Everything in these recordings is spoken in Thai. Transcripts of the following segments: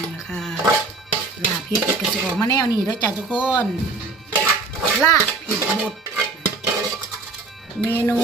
นี่นะคะลาบเผ็ดกระสิออกมาแนวนี้เด้อจ้าทุกคนลาบเผ็ดหมดเมนู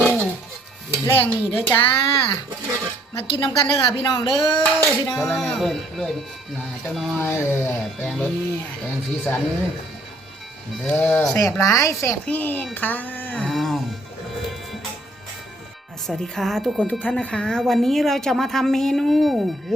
แรงนี่เด้อจ้า มากินน้ำกันเด้อค่ะพี่น้องเด้อพี่น้องก็เลยเลื่อยเลื่อยหนาเจ้าน้อยเออแปลงรถนี่แปลงสีสันเด้อแสบหลายแสบแห้งค่ะอ้าว สวัสดีค่ะทุกคนทุกท่านนะคะ วันนี้เราจะมาทำเมนู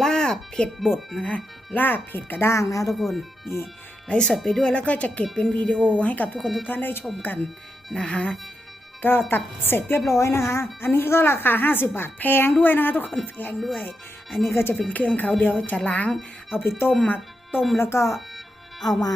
ลาบเผ็ดบดนะคะลาบเผ็ดกระด้างนะทุกคนนี่ไลฟ์สดไปด้วยแล้วก็จะเก็บเป็นวิดีโอให้กับทุกคนทุกท่านได้ชมกันนะคะ ก็ตัดเสร็จเรียบร้อยนะคะ อันนี้ก็ราคา 50 บาทแพงด้วยนะคะ ทุกคนแพงด้วย อันนี้ก็จะเป็นเครื่องเขาเดียวจะล้างเอาไปต้มมาต้มแล้วก็เอามา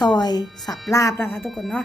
ซอยสับลาบนะคะ ทุกคนเนาะ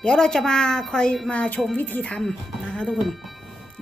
เดี๋ยวเราจะมาคอยมาชมวิธีทำนะคะ ทุกคน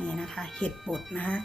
นี่นะคะ เห็ดบดนะคะ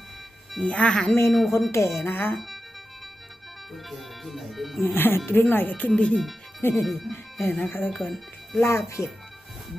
มีอาหารเมนูคนแก่นะคะกินไหนด้วยเล็กหน่อยก็กินดีเออนะคะทุกคนลาบเผ็ด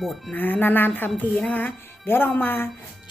บดนะนานๆทำทีนะคะ เดี๋ยวเรามา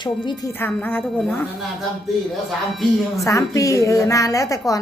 ชมวิธีทำนะคะ ทุกคนเนาะนานๆทำตีแล้วสามปีสามปีเออนานแล้วแต่ก่อน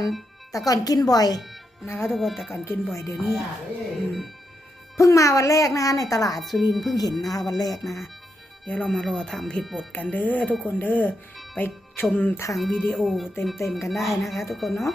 แต่ก่อนกินบ่อยนะคะ ทุกคนแต่ก่อนกินบ่อยเดี๋ยวนี้อืมเพิ่งมาวันแรกนะคะ ในตลาดสุรินทร์เพิ่งเห็นนะคะ วันแรกนะคะเดี๋ยวเรามารอทำเผ็ดบดกันเด้อทุกคนเด้อไปชมทางวิดีโอเต็มๆกันได้นะคะ ทุกคนเนาะ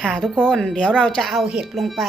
ค่ะทุกคนเดี๋ยวเราจะเอาเห็ดลงไป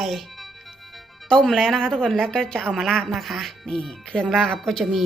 ต้มแล้วนะคะ ทุกคนแล้วก็จะเอามาลาบนะคะ นี่ เครื่องลาบก็จะมี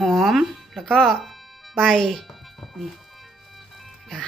หอมแล้วก็ใบนี่ค่ะ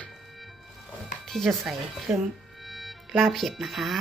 ที่จะใส่เครื่องลาบเห็ดนะคะ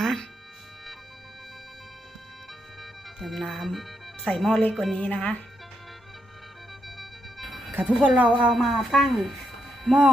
ติมน้ำใส่หม้อเล็กกว่านี้นะคะ ค่ะทุกคนเราเอามาตั้งหม้อ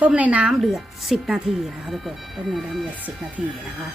ต้มในน้ำเดือดสิบนาทีนะคะทุกคนต้มในน้ำเดือดสิบนาทีนะคะ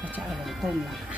ก็จะเอาลงต้มแล้วค่ะ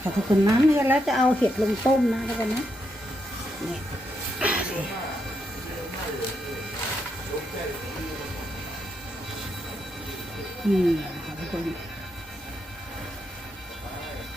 ค่ะทุกคนน้ำเดือดแล้วจะเอาเห็ดลงต้มนะทุกคนนะเนี่ย นี่ค่ะทุกคน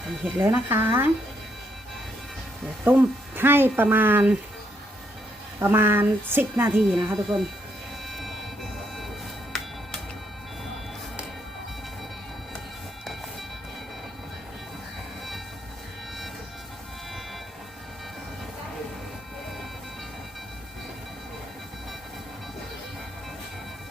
ใส่เห็ดแล้วนะคะ เดี๋ยวต้มให้ประมาณประมาณสิบนาทีนะคะทุกคน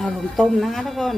เอาลงต้มนะคะทุกคน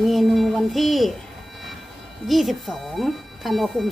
เมนูวันที่ 22ธันวาคม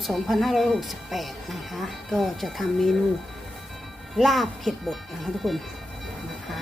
2568 นะคะ ก็จะทำเมนูลาบเผ็ดบดนะคะทุกคนนะคะ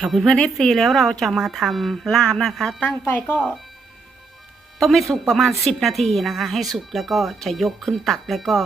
กับเพื่อนๆเอฟซีแล้วเราจะมาทำลาบนะคะ ตั้งไฟก็ต้องไม่สุกประมาณสิบนาทีนะคะ ให้สุกแล้วก็จะยกขึ้นตักแล้วก็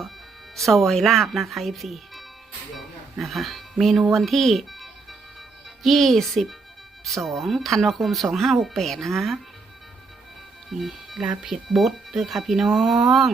ซอยลาบนะคะเอฟซีนะคะ เมนูวันที่ยี่สิบสองธันวาคมสองห้าหกแปดนะคะนี่ลาบเผ็ดบดด้วยค่ะพี่น้อง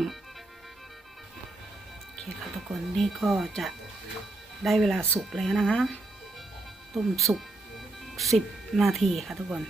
โอเคค่ะทุกคนนี่ก็จะได้เวลาสุกแล้วนะคะ ต้มสุก สิบนาทีค่ะทุกคน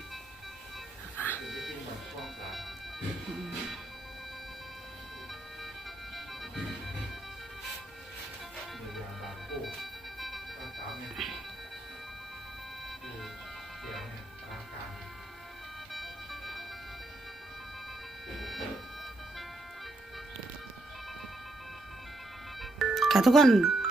ค่ะทุกคน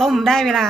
ต้มได้เวลา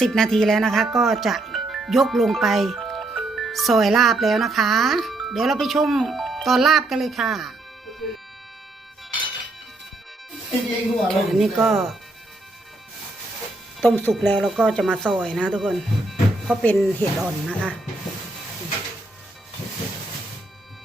สิบนาทีแล้วนะคะ ก็จะ ยกลงไปซอยลาบแล้วนะคะ เดี๋ยวเราไปชมตอนลาบกันเลยค่ะ อันนี้ก็ ต้มสุกแล้วเราก็จะมาซอยนะทุกคนเพราะเป็นเห็ดอ่อนนะคะ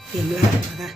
เตรียมลาบนะคะ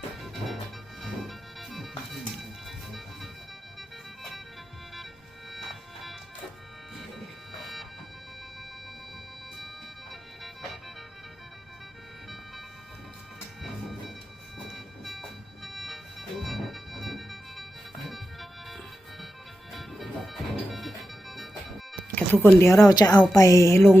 ค่ะทุกคนเดี๋ยวเราจะเอาไปลง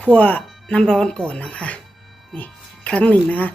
คั่วน้ำร้อนก่อนนะคะนี่ครั้งหนึ่งนะคะ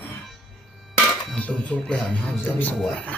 น้ำต้มซุปแล้วนะครับจะต้มไม่สุสกวยนะคะ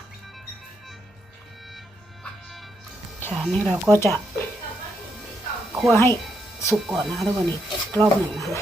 ค่ะนี่เราก็จะคั่วให้สุกก่อนนะคะทุกคนอีกรอบหนึ่งนะคะ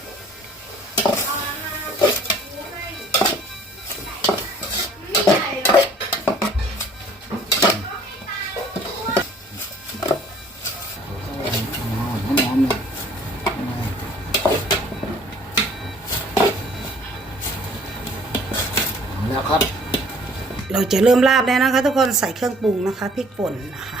เราจะเริ่มลาบแล้วนะคะ ทุกคนใส่เครื่องปรุงนะคะพริกป่นนะคะ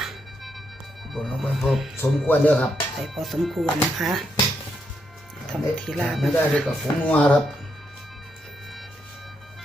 บนลงไปพอสมควรเด้อครับใส่พอสมควรนะคะทำพิธีลาบไม่ได้เลยกับผงนัวครับ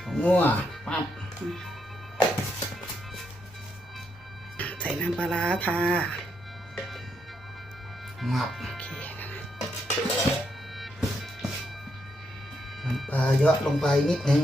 ผงนัวปั๊บใส่น้ำปลาร้าค่ะงับโอเคนะคะน้ำปลาเยอะลงไปนิดนึง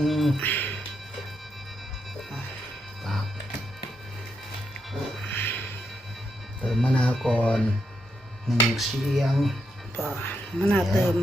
มมะนาวก่อนหนึ่งเชียงก็มะนาวเติม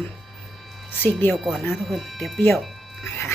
สีกเดียวก่อนนะทุกคน เดี๋ยวเปรี้ยวนะคะ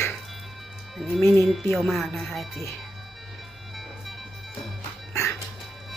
อันนี้ไม่เน้นเปรี้ยวมากนะคะจี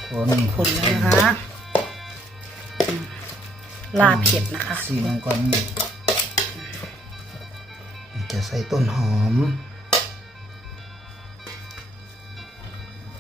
คนคนแล้วนะคะอืมลาบเผ็ดนะคะสีมันก่อนนี่จะใส่ต้นหอม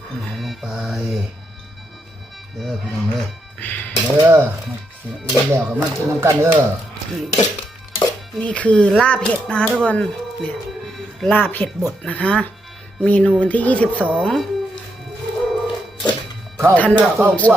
ต้นหอมลงไป เด้อพี่น้องเด้อเด้อมาเสียอีแล้วก็มากินน้ำกันเด้อนี่คือลาบเผ็ดนะคะทุกคนเนี่ยลาบเผ็ดบดนะคะ เมนูวันที่ 22ข้าวธันวาคข้าวมคั่ว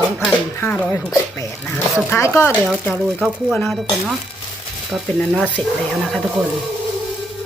2568นะคะสุดท้ายก็เดี๋ยวจะโรยข้าวคั่วนะคะทุกคนเนาะก็เป็นอันว่าเสร็จแล้วนะคะ ทุกคน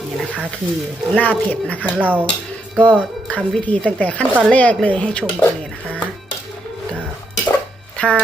นี่นะคะคือลาบเผ็ดนะคะ เราก็ทำวิธีตั้งแต่ขั้นตอนแรกเลยให้ชมกันเลยนะคะก็ ถ้า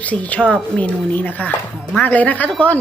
FC ชอบเมนูนี้นะคะหอมมากเลยนะคะทุกคน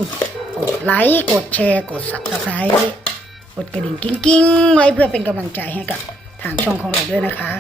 กดไลค์กดแชร์ กด subscribe กดกระดิ่งกิ้งกิ้งๆ ไว้เพื่อเป็นกำลังใจให้กับทางช่องของเราด้วยนะคะ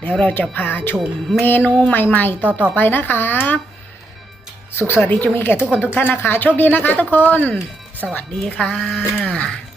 เดี๋ยวเราจะพาชมเมนูใหม่ ๆ ต่อๆไปนะคะ สุขสวัสดีจะมีแก่ทุกคนทุกท่านนะคะ โชคดีนะคะทุกคน สวัสดีค่ะ